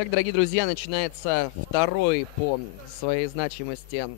Так, дорогие друзья, начинается второй по своей значимости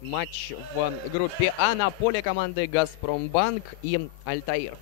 матч в группе А на поле команды «Газпромбанк» и «Альтаир».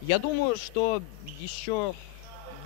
Я думаю, что еще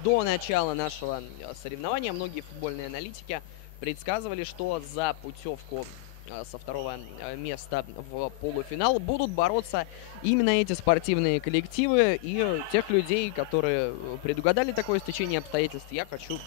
до начала нашего соревнования многие футбольные аналитики предсказывали, что за путевку а, со второго а, места в полуфинал будут бороться именно эти спортивные коллективы и тех людей, которые предугадали такое стечение обстоятельств, я хочу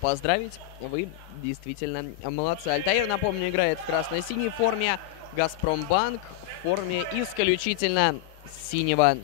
поздравить. Вы действительно молодцы. Альтаир, напомню, играет в красно-синей форме. Газпромбанк в форме исключительно синего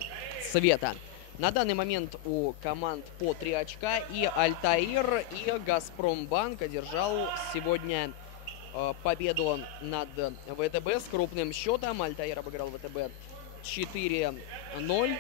цвета. На данный момент у команд по 3 очка. И Альтаир, и Газпромбанк одержал сегодня э, победу над ВТБ с крупным счетом. Альтаир обыграл ВТБ 4-0,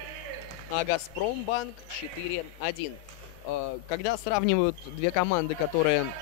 а Газпромбанк 4-1. Э, когда сравнивают две команды, которые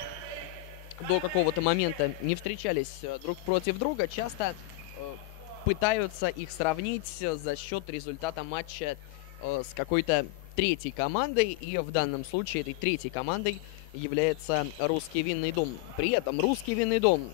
до какого-то момента не встречались э, друг против друга, часто э, пытаются их сравнить за счет результата матча с какой-то третьей командой. И в данном случае этой третьей командой является Русский винный дом. При этом Русский винный дом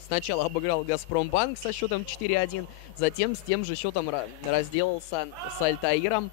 сначала обыграл Газпромбанк со счетом 4-1, затем с тем же счетом разделался с Альтаиром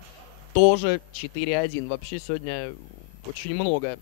тоже 4-1. Вообще сегодня очень много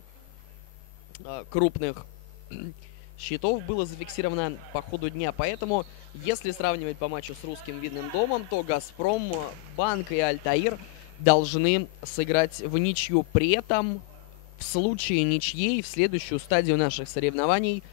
э, крупных счетов было зафиксировано по ходу дня. Поэтому, если сравнивать по матчу с русским видным домом, то «Газпром», «Банк» и «Альтаир» должны сыграть в ничью. При этом, в случае ничьей, в следующую стадию наших соревнований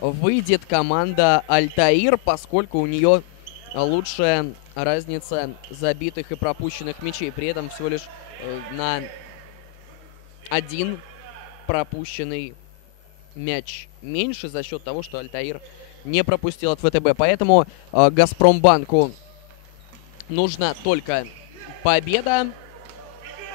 выйдет команда «Альтаир», поскольку у нее лучшая разница забитых и пропущенных мячей. При этом всего лишь э, на один пропущенный мяч меньше за счет того, что Альтаир не пропустил от ВТБ. Поэтому э, Газпромбанку нужна только победа.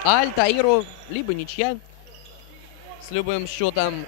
А Альтаиру либо ничья с любым счетом,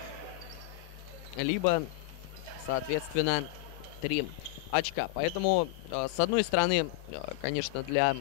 либо, соответственно, три очка. Поэтому, э, с одной стороны, э, конечно, для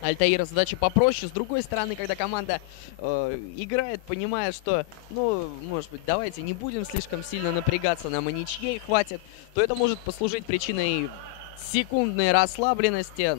Альтаира задача попроще. С другой стороны, когда команда э, играет, понимая, что, ну, может быть, давайте не будем слишком сильно напрягаться, нам и ничьей хватит, то это может послужить причиной секундной расслабленности.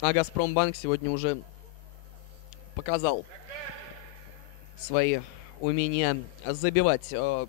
А Газпромбанк сегодня уже показал свои умения забивать. Э,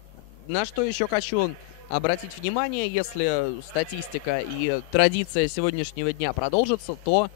на что еще хочу обратить внимание, если статистика и традиция сегодняшнего дня продолжится, то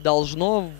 должно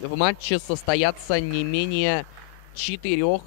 в матче состояться не менее четырех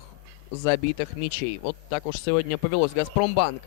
забитых мячей. Вот так уж сегодня повелось. Газпромбанк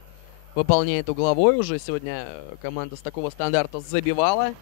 выполняет угловой уже. Сегодня команда с такого стандарта забивала.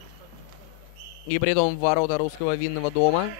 И при том в ворота русского винного дома,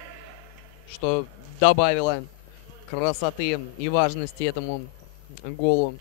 что добавило красоты и важности этому голу.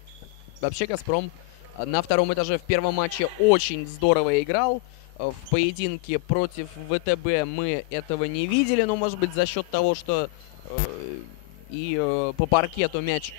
Вообще «Газпром» на втором этаже в первом матче очень здорово играл. В поединке против ВТБ мы этого не видели, но, может быть, за счет того, что э, и э, по паркету мяч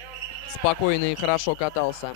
спокойно и хорошо катался.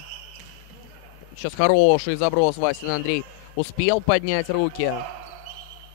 Сейчас хороший заброс Васин Андрей. Успел поднять руки. А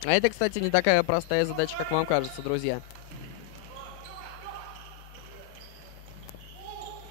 это, кстати, не такая простая задача, как вам кажется, друзья.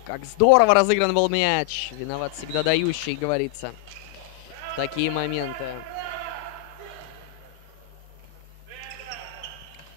Как здорово разыгран был мяч. Виноват всегда дающий, говорится. В такие моменты.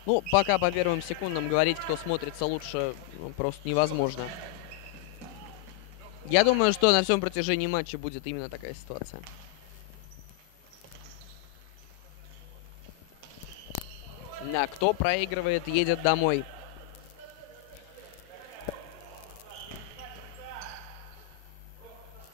Ну, пока по первым секундам говорить, кто смотрится лучше, ну, просто невозможно. Я думаю, что на всем протяжении матча будет именно такая ситуация. Да, кто проигрывает, едет домой.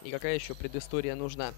И какая еще предыстория нужна?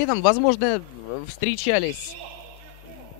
При этом, возможно, встречались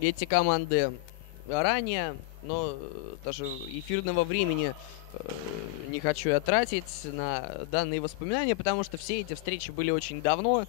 эти команды ранее, но даже эфирного времени э, не хочу я тратить на данные воспоминания, потому что все эти встречи были очень давно.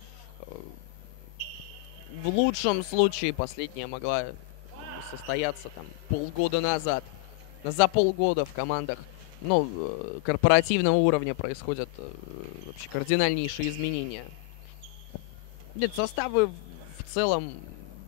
В лучшем случае последняя могла состояться там полгода назад за полгода в командах ну, э, корпоративного уровня происходят э, вообще кардинальнейшие изменения. Нет, составы в целом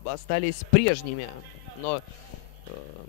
остались прежними. Но э,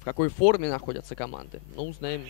в какой форме находятся команды, ну, узнаем,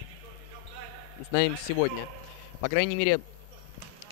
узнаем сегодня. По крайней мере,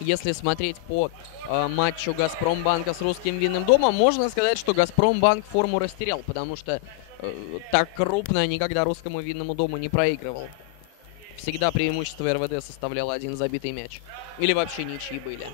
если смотреть по э, матчу Газпромбанка с русским винным домом, можно сказать, что Газпромбанк форму растерял, потому что э, так крупно никогда русскому винному дому не проигрывал. Всегда преимущество РВД составляло один забитый мяч. Или вообще ничьи были.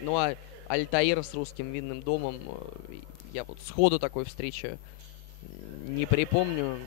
Ну а Альтаир с русским винным домом, э, я вот сходу такой встречи не припомню.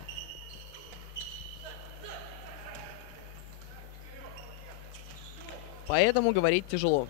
Поэтому говорить тяжело.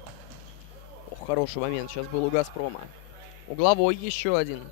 Ох, хороший момент сейчас был у Газпрома. Угловой еще один.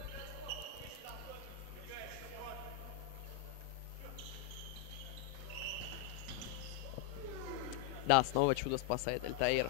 Да, снова чудо спасает Альтаир.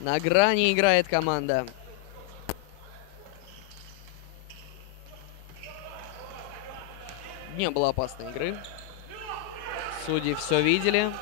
На грани играет команда. Не было опасной игры. Судьи все видели.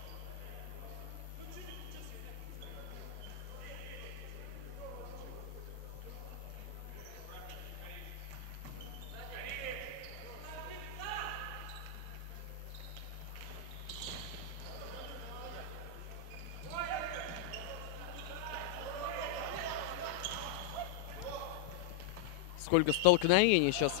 Сколько столкновений сейчас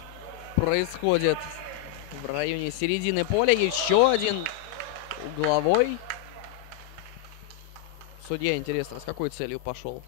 происходит в районе середины поля. Еще один угловой. Судья, интересно, с какой целью пошел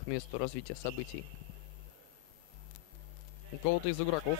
к месту развития событий? Кого-то из игроков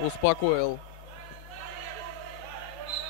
успокоил.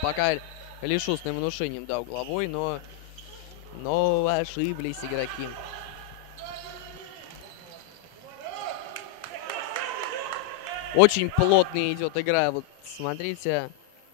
Пока лишь устным внушением, да, угловой, но, но ошиблись игроки. Очень плотная идет игра. Вот смотрите,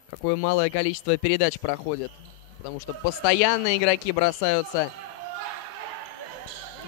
какое малое количество передач проходит. Потому что постоянно игроки бросаются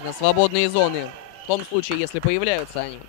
на свободные зоны. В том случае, если появляются они.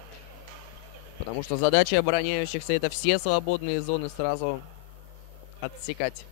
Потому что задача обороняющихся это все свободные зоны сразу отсекать.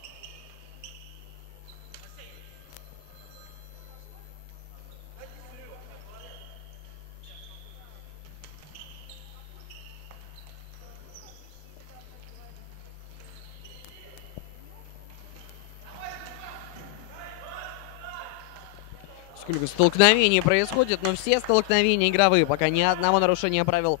Сколько столкновений происходит, но все столкновения игровые, пока ни одного нарушения правил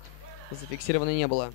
зафиксировано не было.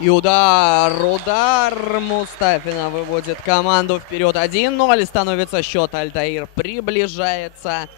И удар, удар Мустафина выводит команду вперед. 1-0 становится счет. Альтаир приближается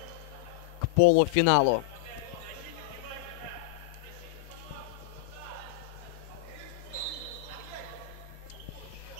к полуфиналу.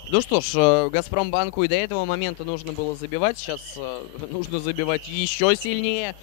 Ну что ж, э, Газпромбанку и до этого момента нужно было забивать. Сейчас э, нужно забивать еще сильнее.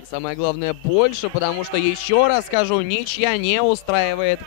И самое главное, больше, потому что, еще раз скажу, ничья не устраивает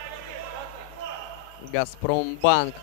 Газпромбанк.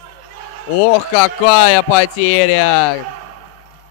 Ох, какая потеря!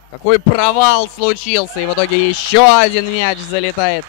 Какой провал случился. И в итоге еще один мяч залетает.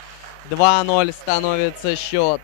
2-0 становится счет.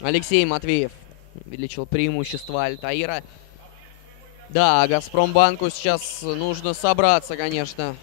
Алексей Матвеев увеличил преимущество Альтаира. Да, Газпромбанку сейчас нужно собраться, конечно.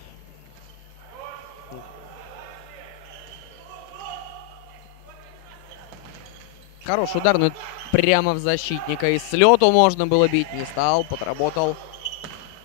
Хороший удар, но прямо в защитника. И с лету можно было бить. Не стал, подработал.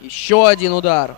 Еще один удар.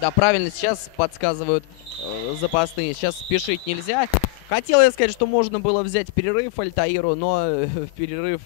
Да, правильно сейчас подсказывают э, запасные. Сейчас спешить нельзя. Хотел я сказать, что можно было взять перерыв Альтаиру, но э, перерыв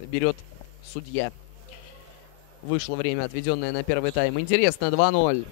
берет судья. Вышло время, отведенное на первый тайм. Интересно, 2-0.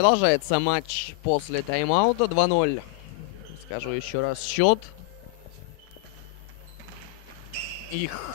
Продолжается матч после тайм-аута. 2-0. Скажу еще раз счет. Их.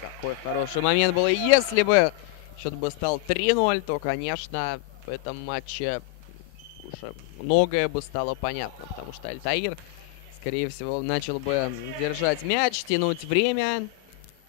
Какой хороший момент был. Если бы счет бы стал 3-0, то, конечно, в этом матче уже многое бы стало понятно. Потому что Альтаир, скорее всего, начал бы держать мяч, тянуть время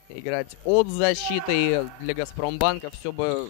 играть от защиты. Для Газпромбанка все бы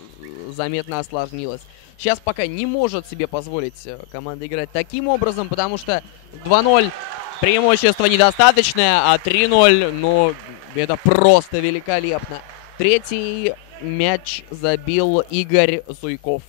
заметно осложнилось. Сейчас пока не может себе позволить э, команда играть таким образом, потому что 2-0 преимущество недостаточное, а 3-0, ну, это просто великолепно. Третий мяч забил Игорь Зуйков.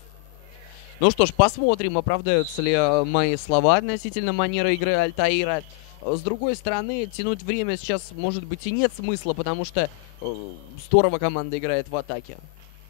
Ну что ж, посмотрим, оправдаются ли э, мои слова относительно манеры игры Альтаира. С другой стороны, тянуть время сейчас, может быть, и нет смысла, потому что э, здорово команда играет в атаке.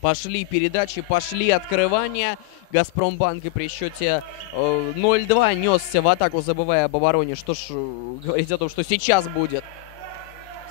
Пошли передачи, пошли открывания. Газпромбанк и при счете э, 0-2 несся в атаку, забывая об обороне. Что ж, э, говорить о том, что сейчас будет.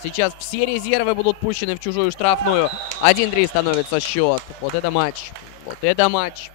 Сейчас все резервы будут пущены в чужую штрафную. 1-3 становится счет. Вот это матч. Вот это матч.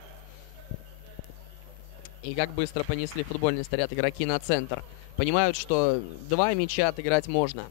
И как быстро понесли футбольный снаряд игроки на центр понимают, что два мяча отыграть можно.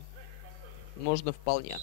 Можно вполне.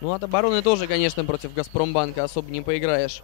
Ну, от обороны тоже, конечно, против Газпромбанка особо не поиграешь.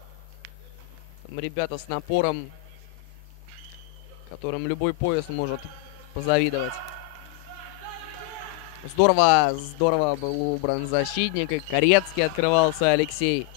Там ребята с напором, которым любой пояс может позавидовать. Здорово, здорово был убран защитник. И Корецкий открывался Алексей.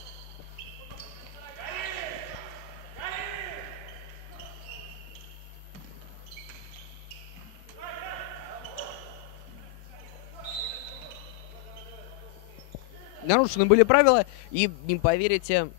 Нарушены были правила, и не поверите,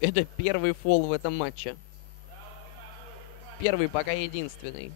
это первый фол в этом матче. Первый, пока единственный.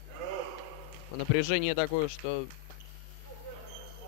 Напряжение такое, что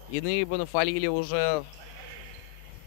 иные бы нафалили уже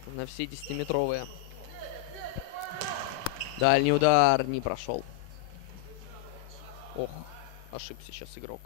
на все десятиметровые. Дальний удар не прошел. Ох, ошибся сейчас игрок.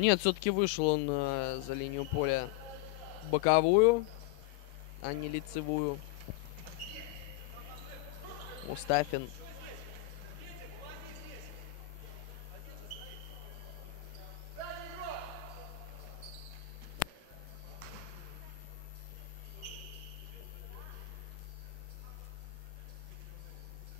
Нет, все-таки вышел он э, за линию поля боковую, а не лицевую. Мустафин.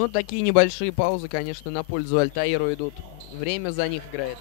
Ну, такие небольшие паузы, конечно, на пользу Альтаиру идут. Время за них играет.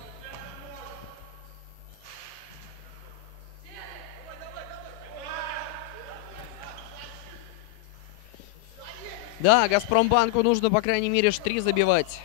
Да, Газпромбанку нужно, по крайней мере, три забивать.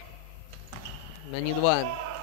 А не два.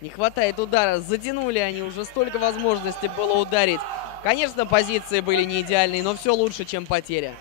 Не хватает удара. Затянули они уже. Столько возможностей было ударить. Конечно, позиции были не идеальные, но все лучше, чем потеря.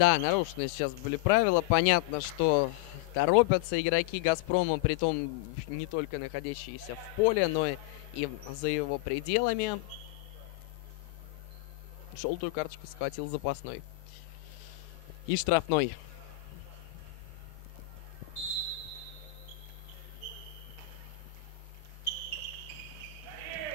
Да, нарушены сейчас были правила. Понятно, что торопятся игроки «Газпрома», при том не только находящиеся в поле, но и за его пределами. Желтую карточку схватил запасной. И штрафной.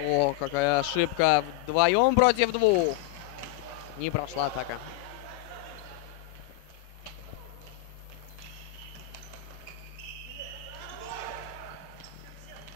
О, какая ошибка. Вдвоем против двух. Не прошла атака.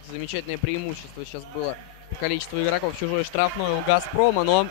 Замечательное преимущество сейчас было по количеству игроков чужой штрафной у «Газпрома», но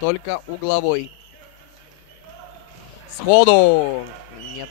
только угловой. Сходу! Нет.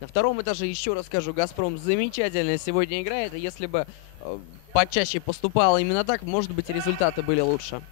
На втором этаже, еще раз скажу, «Газпром» замечательно сегодня играет. И если бы э, почаще поступало именно так, может быть, результаты были лучше.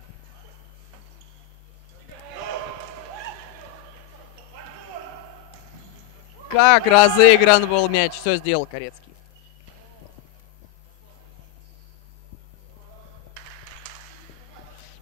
Как разыгран был мяч. Все сделал Корецкий.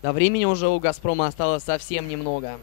Да, времени уже у «Газпрома» осталось совсем немного.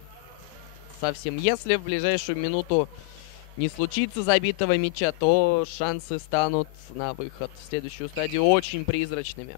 Совсем. Если в ближайшую минуту не случится забитого мяча, то шансы станут на выход в следующую стадию очень призрачными.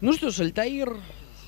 Ну что ж, Альтаир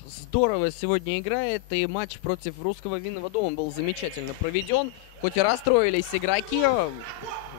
здорово сегодня играет, и матч против русского винного дома был замечательно проведен. Хоть и расстроились игроки,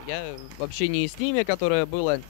я в общении с ними, которое было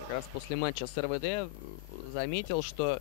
как раз после матча с РВД, заметил, что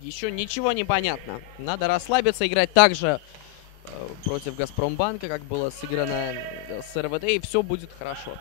еще ничего не понятно. Надо расслабиться, играть так же э, против Газпромбанка, как было сыграно с РВД, и все будет хорошо.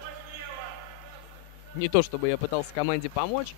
Не то, чтобы я пытался команде помочь,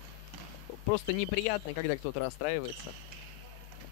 просто неприятно, когда кто-то расстраивается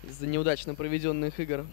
из-за неудачно проведенных игр.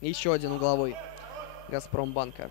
Еще один угловой Газпромбанка.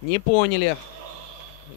Не поняли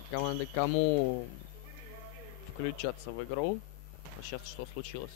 команды, кому включаться в игру. А сейчас что случилось?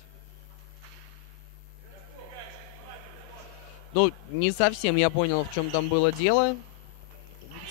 Ну, не совсем я понял, в чем там было дело.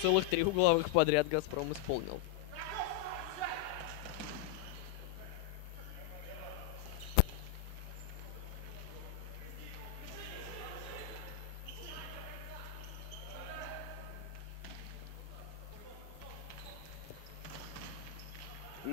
Целых три угловых подряд Газпром исполнил.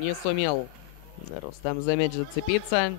Не сумел Рустам за мяч зацепиться.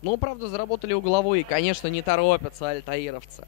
Ну, правда, заработали угловые. Конечно, не торопятся альтаировцы.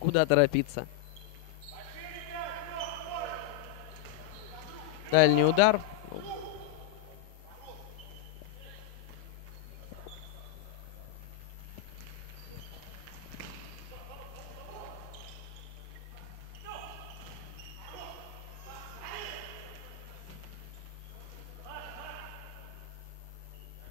Куда торопиться? Дальний удар.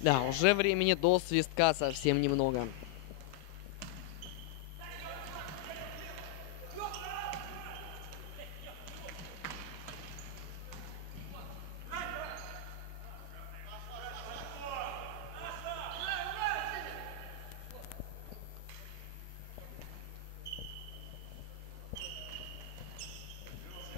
Да, уже времени до свистка совсем немного.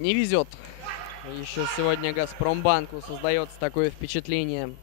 Не везет. Еще сегодня Газпромбанку создается такое впечатление.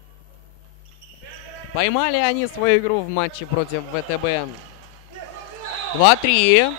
Поймали они свою игру в матче против ВТБ. 2-3.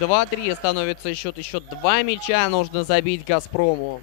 2-3 становится счет. Еще два мяча нужно забить Газпрому.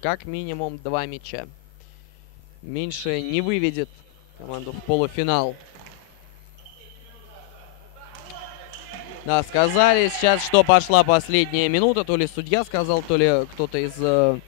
Как минимум два мяча. Меньше не выведет команду в полуфинал. Да, сказали сейчас, что пошла последняя минута. То ли судья сказал, то ли кто-то из э,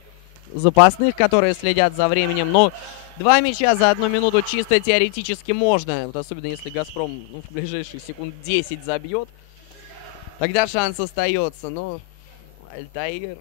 запасных, которые следят за временем. Но два мяча за одну минуту чисто теоретически можно. Вот особенно если «Газпром» ну, в ближайшие секунд 10 забьет. Тогда шанс остается. Но Альтаир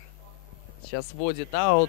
сейчас вводит аут.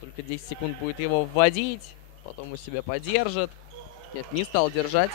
Только 10 секунд будет его вводить. Потом у себя подержит. Нет, не стал держать.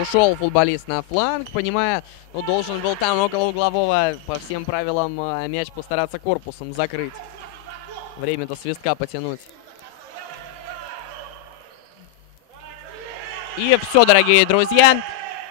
Ушел футболист на фланг, понимая, ну, должен был там около углового, по всем правилам, э, мяч постараться корпусом закрыть. Время до свистка потянуть. И все, дорогие друзья.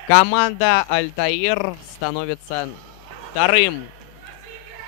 Команда Альтаир становится вторым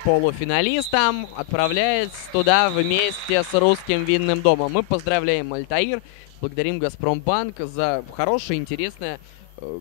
полуфиналистом отправляется туда вместе с русским винным домом. Мы поздравляем Альтаир, благодарим Газпромбанк за хорошее, интересное,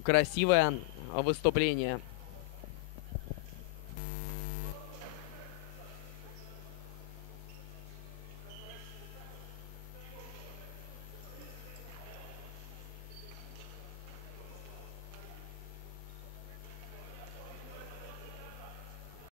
красивое выступление